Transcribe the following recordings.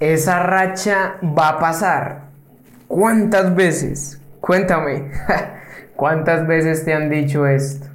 esa racha va a pasar. ¿Cuántas veces? Cuéntame, ¿cuántas veces te han dicho esto?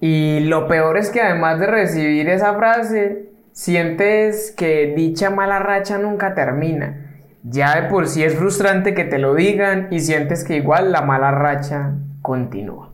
Y lo peor es que además de recibir esa frase, sientes que dicha mala racha nunca termina. Ya de por sí es frustrante que te lo digan y sientes que igual la mala racha continúa.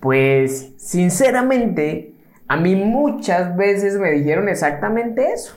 Pues sinceramente, a mí muchas veces me dijeron exactamente eso.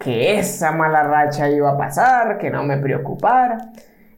Que esa mala racha iba a pasar, que no me preocupara.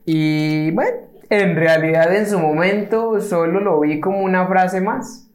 Y bueno, en realidad en su momento solo lo vi como una frase más.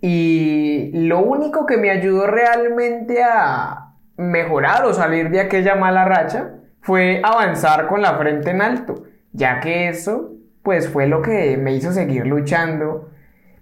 Y lo único que me ayudó realmente a mejorar o salir de aquella mala racha fue avanzar con la frente en alto, ya que eso pues fue lo que me hizo seguir luchando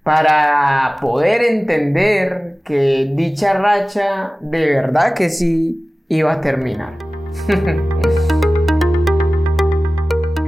para poder entender que dicha racha de verdad que sí iba a terminar.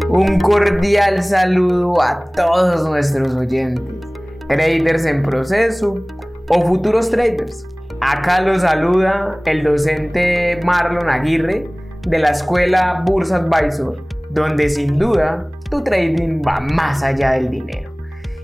Un cordial saludo a todos nuestros oyentes, traders en proceso o futuros traders. Acá los saluda el docente Marlon Aguirre de la escuela Bursa Advisor, donde sin duda tu trading va más allá del dinero.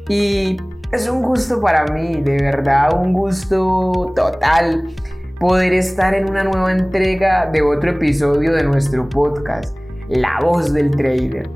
Y es un gusto para mí, de verdad un gusto total poder estar en una nueva entrega de otro episodio de nuestro podcast la voz del trader.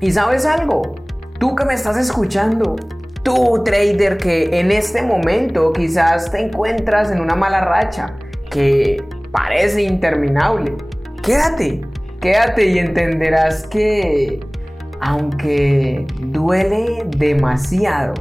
¿Y sabes algo? Tú que me estás escuchando, tú trader que en este momento quizás te encuentras en una mala racha que parece interminable, quédate, quédate y entenderás que aunque duele demasiado,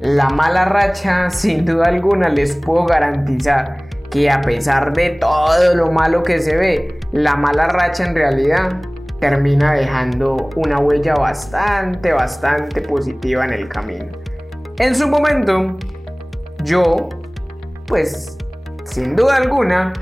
la mala racha sin duda alguna les puedo garantizar que a pesar de todo lo malo que se ve, la mala racha en realidad termina dejando una huella bastante, bastante positiva en el camino. En su momento, yo, pues, sin duda alguna,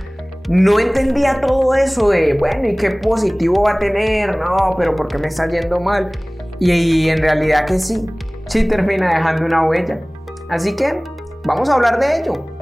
no entendía todo eso de, bueno, ¿y qué positivo va a tener? No, pero ¿por qué me está yendo mal? Y, en realidad que sí, sí termina dejando una huella. Así que, vamos a hablar de ello.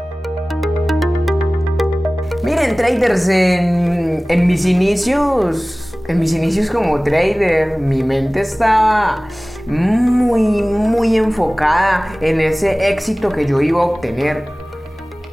Miren, traders, en, mis inicios en mis inicios como trader, mi mente estaba muy, muy enfocada en ese éxito que yo iba a obtener.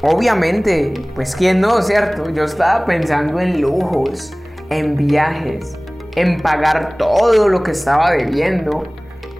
Obviamente, pues quién no, ¿cierto? Yo estaba pensando en lujos, en viajes, en pagar todo lo que estaba debiendo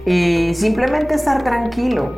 y simplemente estar tranquilo,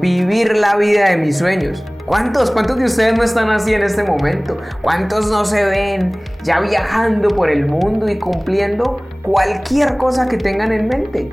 vivir la vida de mis sueños. ¿Cuántos, cuántos de ustedes no están así en este momento? ¿Cuántos no se ven ya viajando por el mundo y cumpliendo cualquier cosa que tengan en mente?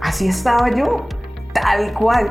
Así estaba yo, tal cual.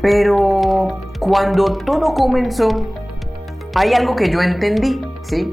Pero cuando todo comenzó, hay algo que yo entendí, ¿sí?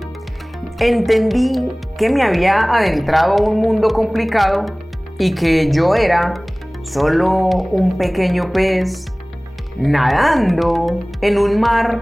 Entendí que me había adentrado a un mundo complicado y que yo era solo un pequeño pez nadando en un mar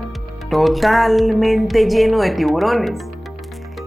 totalmente lleno de tiburones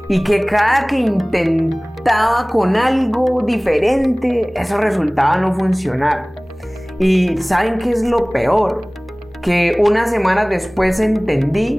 y que cada que intentaba con algo diferente, eso resultaba no funcionar. Y ¿saben qué es lo peor? Que unas semanas después entendí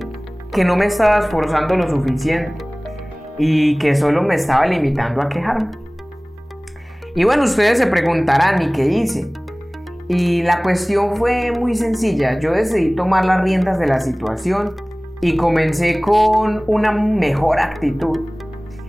que no me estaba esforzando lo suficiente y que solo me estaba limitando a quejarme. Y bueno, ustedes se preguntarán, ¿y qué hice? Y la cuestión fue muy sencilla. Yo decidí tomar las riendas de la situación y comencé con una mejor actitud.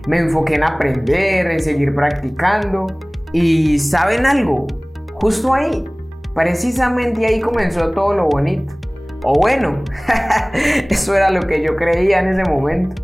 Me enfoqué en aprender, en seguir practicando. Y ¿saben algo? Justo ahí, precisamente ahí comenzó todo lo bonito. O bueno, eso era lo que yo creía en ese momento.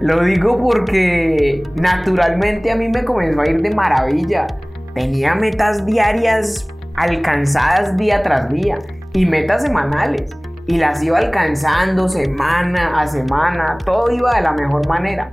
Lo digo porque naturalmente a mí me comenzó a ir de maravilla. Tenía metas diarias alcanzadas día tras día y metas semanales. Y las iba alcanzando semana a semana, todo iba de la mejor manera.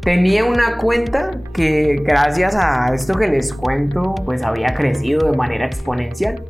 Tenía una cuenta que gracias a esto que les cuento, pues había crecido de manera exponencial.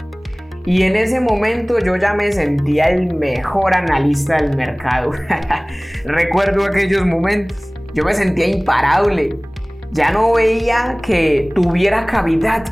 Y en ese momento yo ya me sentía el mejor analista del mercado. Recuerdo aquellos momentos. Yo me sentía imparable. Ya no veía que tuviera cavidad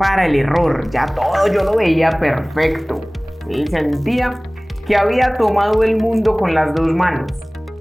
para el error. Ya todo yo lo veía perfecto. y Sentía que había tomado el mundo con las dos manos.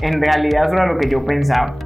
En realidad eso era lo que yo pensaba.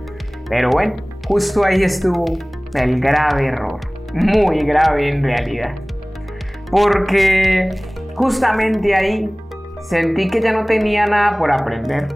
Pero bueno, justo ahí estuvo el grave error. Muy grave en realidad. Porque justamente ahí sentí que ya no tenía nada por aprender.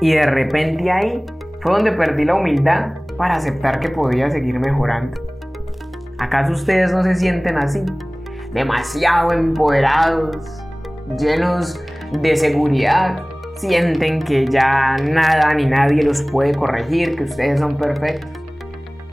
Y de repente ahí fue donde perdí la humildad para aceptar que podía seguir mejorando. ¿Acaso ustedes no se sienten así? Demasiado empoderados, llenos de seguridad, sienten que ya nada ni nadie los puede corregir, que ustedes son perfectos.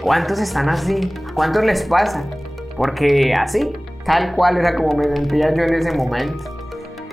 ¿Cuántos están así? ¿A cuántos les pasa? Porque así, tal cual era como me sentía yo en ese momento.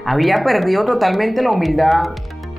Había perdido totalmente la humildad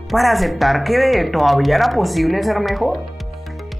para aceptar que todavía era posible ser mejor.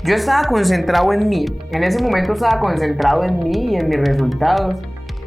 Yo estaba concentrado en mí, en ese momento estaba concentrado en mí y en mis resultados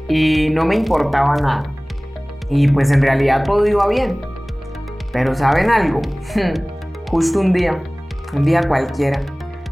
y no me importaba nada. Y pues en realidad todo iba bien. Pero ¿saben algo? Justo un día, un día cualquiera,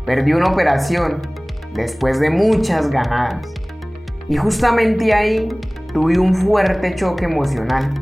perdí una operación después de muchas ganadas. Y justamente ahí tuve un fuerte choque emocional.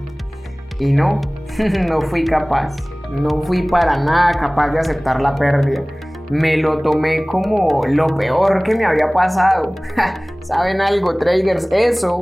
Y no, no fui capaz, no fui para nada capaz de aceptar la pérdida. Me lo tomé como lo peor que me había pasado. ¿Saben algo, traders? Eso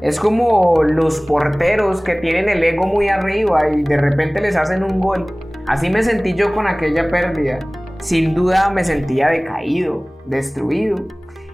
es como los porteros que tienen el ego muy arriba y de repente les hacen un gol. Así me sentí yo con aquella pérdida. Sin duda me sentía decaído, destruido.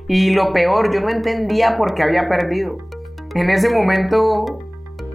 Y lo peor, yo no entendía por qué había perdido. En ese momento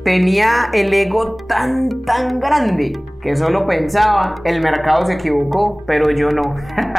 tenía el ego tan, tan grande que solo pensaba, el mercado se equivocó, pero yo no.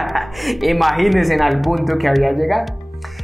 Imagínense al punto que había llegado.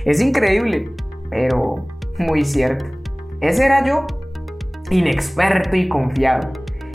Es increíble, pero muy cierto. Ese era yo, inexperto y confiado.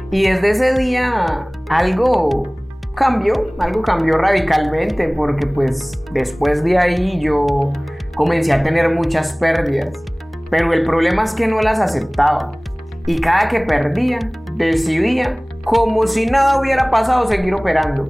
Y desde ese día algo cambió, algo cambió radicalmente porque pues después de ahí yo comencé a tener muchas pérdidas. Pero el problema es que no las aceptaba. Y cada que perdía, decidía, como si nada hubiera pasado, seguir operando.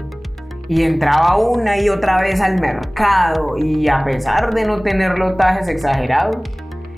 Y entraba una y otra vez al mercado y a pesar de no tener lotajes exagerados,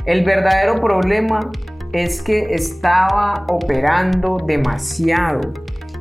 el verdadero problema es que estaba operando demasiado.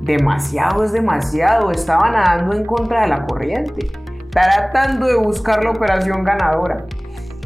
Demasiado es demasiado. Estaba nadando en contra de la corriente. Tratando de buscar la operación ganadora.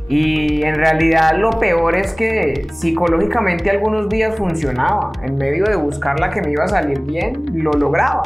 Y en realidad lo peor es que psicológicamente algunos días funcionaba. En medio de buscar la que me iba a salir bien, lo lograba.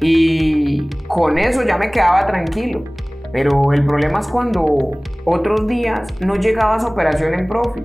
Y con eso ya me quedaba tranquilo. Pero el problema es cuando otros días no llegaba a su operación en profit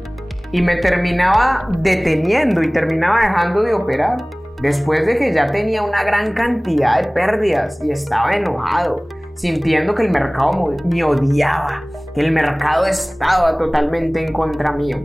y me terminaba deteniendo y terminaba dejando de operar después de que ya tenía una gran cantidad de pérdidas y estaba enojado, sintiendo que el mercado me odiaba, que el mercado estaba totalmente en contra mío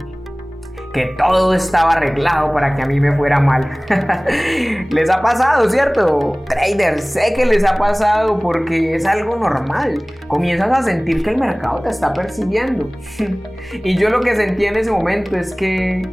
que todo estaba arreglado para que a mí me fuera mal. les ha pasado, ¿cierto? Traders, sé que les ha pasado porque es algo normal. Comienzas a sentir que el mercado te está persiguiendo. y yo lo que sentí en ese momento es que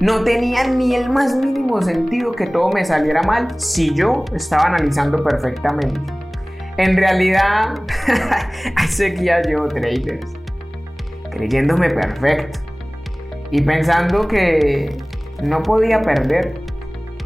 no tenía ni el más mínimo sentido que todo me saliera mal si yo estaba analizando perfectamente. En realidad, ahí seguía yo, traders, creyéndome perfecto y pensando que no podía perder,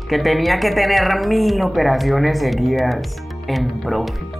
que tenía que tener mil operaciones seguidas en profit,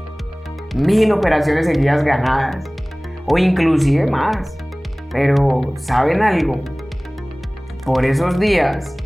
mil operaciones seguidas ganadas o inclusive más. Pero ¿saben algo? Por esos días,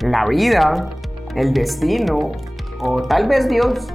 la vida, el destino o tal vez Dios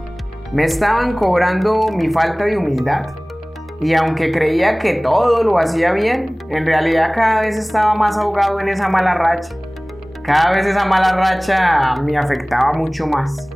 me estaban cobrando mi falta de humildad y aunque creía que todo lo hacía bien, en realidad cada vez estaba más ahogado en esa mala racha. Cada vez esa mala racha me afectaba mucho más.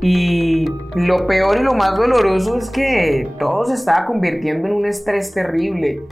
Y lo peor y lo más doloroso es que todo se estaba convirtiendo en un estrés terrible.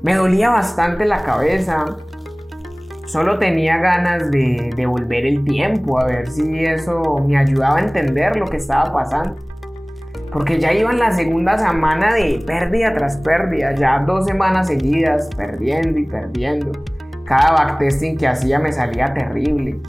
Me dolía bastante la cabeza. Solo tenía ganas de devolver el tiempo, a ver si eso me ayudaba a entender lo que estaba pasando. Porque ya iba en la segunda semana de pérdida tras pérdida, ya dos semanas seguidas, perdiendo y perdiendo. Cada backtesting que hacía me salía terrible.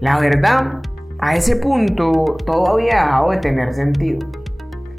La verdad, a ese punto todo había dejado de tener sentido.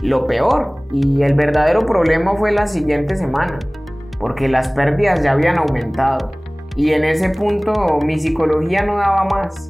Lo peor y el verdadero problema fue la siguiente semana, porque las pérdidas ya habían aumentado. Y en ese punto mi psicología no daba más.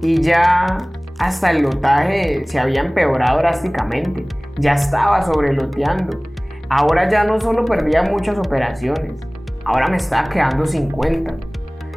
Y ya hasta el lotaje se había empeorado drásticamente. Ya estaba sobreloteando. ahora ya no solo perdía muchas operaciones, ahora me estaba quedando sin cuenta.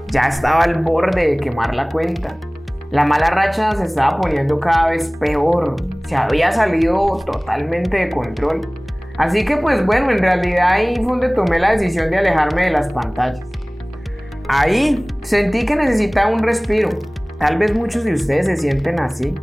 Ya estaba al borde de quemar la cuenta. La mala racha se estaba poniendo cada vez peor. Se había salido totalmente de control. Así que pues bueno, en realidad ahí fue donde tomé la decisión de alejarme de las pantallas. Ahí sentí que necesitaba un respiro. Tal vez muchos de ustedes se sienten así.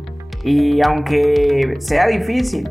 Y aunque sea difícil,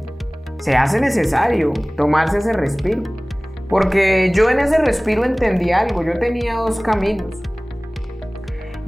se hace necesario tomarse ese respiro. Porque yo en ese respiro entendí algo. Yo tenía dos caminos.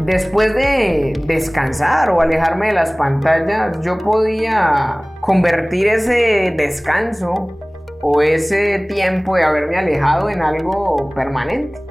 Después de descansar o alejarme de las pantallas, yo podía convertir ese descanso o ese tiempo de haberme alejado en algo permanente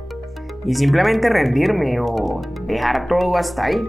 y simplemente rendirme o dejar todo hasta ahí.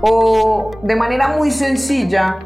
O de manera muy sencilla,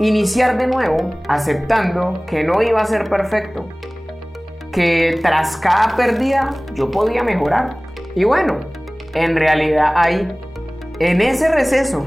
iniciar de nuevo aceptando que no iba a ser perfecto, que tras cada pérdida yo podía mejorar. Y bueno, en realidad ahí, en ese receso,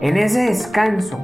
en ese descanso,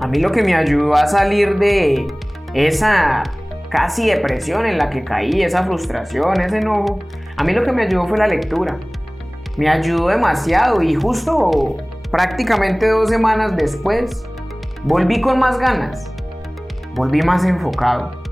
a mí lo que me ayudó a salir de esa casi depresión en la que caí, esa frustración, ese enojo, a mí lo que me ayudó fue la lectura. Me ayudó demasiado y justo prácticamente dos semanas después volví con más ganas, volví más enfocado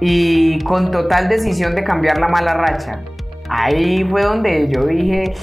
y con total decisión de cambiar la mala racha. Ahí fue donde yo dije,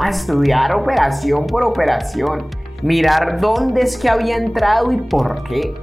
a estudiar operación por operación, mirar dónde es que había entrado y por qué.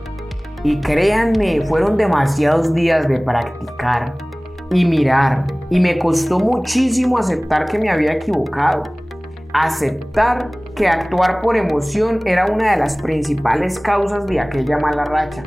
Y créanme, fueron demasiados días de practicar y mirar. Y me costó muchísimo aceptar que me había equivocado. Aceptar que actuar por emoción era una de las principales causas de aquella mala racha.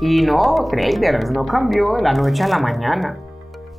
Y no, traders, no cambió de la noche a la mañana.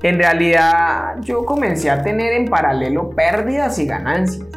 En realidad yo comencé a tener en paralelo pérdidas y ganancias.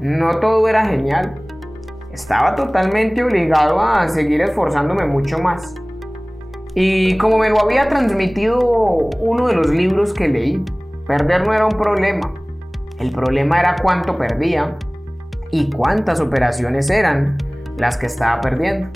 No todo era genial estaba totalmente obligado a seguir esforzándome mucho más. Y como me lo había transmitido uno de los libros que leí, perder no era un problema. El problema era cuánto perdía y cuántas operaciones eran las que estaba perdiendo.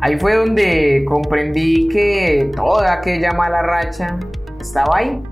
Ahí fue donde comprendí que toda aquella mala racha estaba ahí,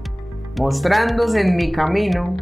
mostrándose en mi camino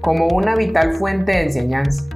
como una vital fuente de enseñanza.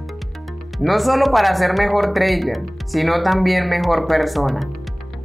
No solo para ser mejor trader, sino también mejor persona.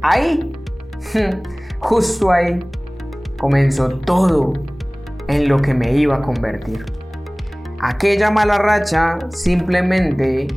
Ahí, justo ahí, comenzó todo en lo que me iba a convertir. Aquella mala racha simplemente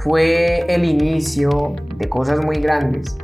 fue el inicio de cosas muy grandes.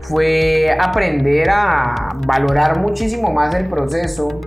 Fue aprender a valorar muchísimo más el proceso,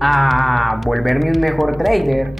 a volverme un mejor trader,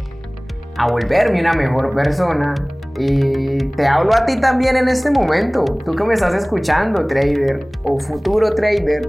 a volverme una mejor persona. Y te hablo a ti también en este momento, tú que me estás escuchando, trader o futuro trader,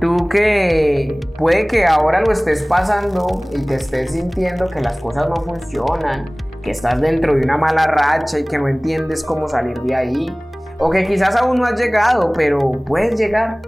tú que puede que ahora lo estés pasando y te estés sintiendo que las cosas no funcionan, que estás dentro de una mala racha y que no entiendes cómo salir de ahí, o que quizás aún no has llegado, pero puedes llegar.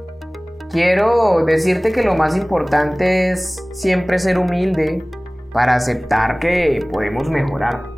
Quiero decirte que lo más importante es siempre ser humilde, para aceptar que podemos mejorar.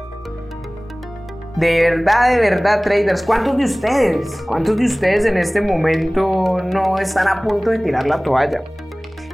De verdad, de verdad, traders, ¿cuántos de ustedes, cuántos de ustedes en este momento no están a punto de tirar la toalla?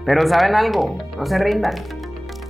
Pero saben algo, no se rindan,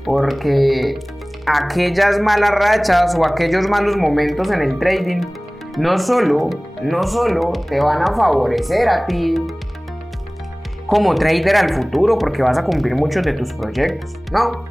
porque aquellas malas rachas o aquellos malos momentos en el trading no solo, no solo te van a favorecer a ti como trader al futuro porque vas a cumplir muchos de tus proyectos, no,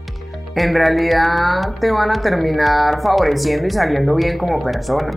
en realidad te van a terminar favoreciendo y saliendo bien como persona.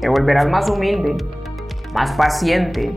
Te volverás más humilde, más paciente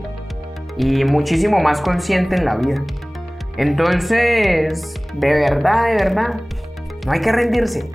y muchísimo más consciente en la vida. Entonces, de verdad, de verdad, no hay que rendirse,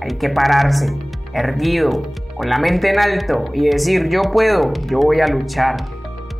hay que pararse, erguido, con la mente en alto y decir, yo puedo, yo voy a luchar.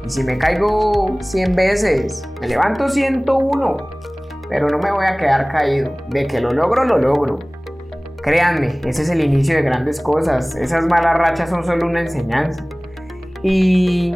Y si me caigo 100 veces, me levanto 101 pero no me voy a quedar caído. De que lo logro, lo logro. Créanme, ese es el inicio de grandes cosas. Esas malas rachas son solo una enseñanza. Y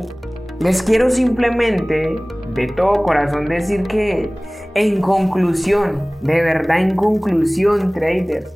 les quiero simplemente, de todo corazón, decir que en conclusión, de verdad en conclusión, traders,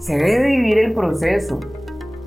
se debe vivir el proceso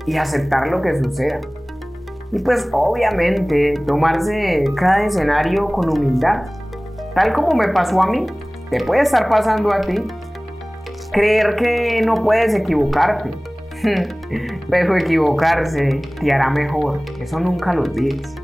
y aceptar lo que suceda. Y pues obviamente tomarse cada escenario con humildad tal como me pasó a mí, te puede estar pasando a ti. Creer que no puedes equivocarte. Pero equivocarse te hará mejor. Eso nunca lo olvides.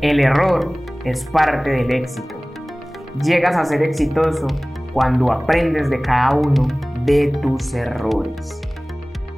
El error es parte del éxito. Llegas a ser exitoso cuando aprendes de cada uno de tus errores.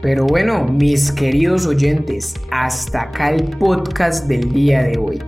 Pero bueno, mis queridos oyentes, hasta acá el podcast del día de hoy.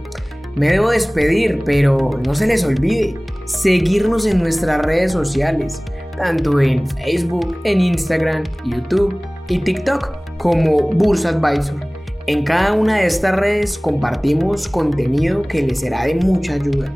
Me debo despedir, pero no se les olvide seguirnos en nuestras redes sociales, tanto en Facebook, en Instagram, YouTube y TikTok como Bursa Advisor. En cada una de estas redes compartimos contenido que les será de mucha ayuda.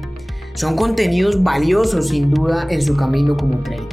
Son contenidos valiosos sin duda en su camino como trader.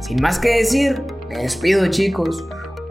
Sin más que decir, me despido chicos.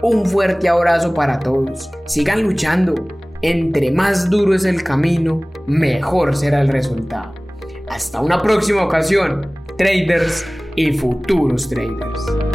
Un fuerte abrazo para todos. Sigan luchando. Entre más duro es el camino, mejor será el resultado. Hasta una próxima ocasión, traders y futuros traders.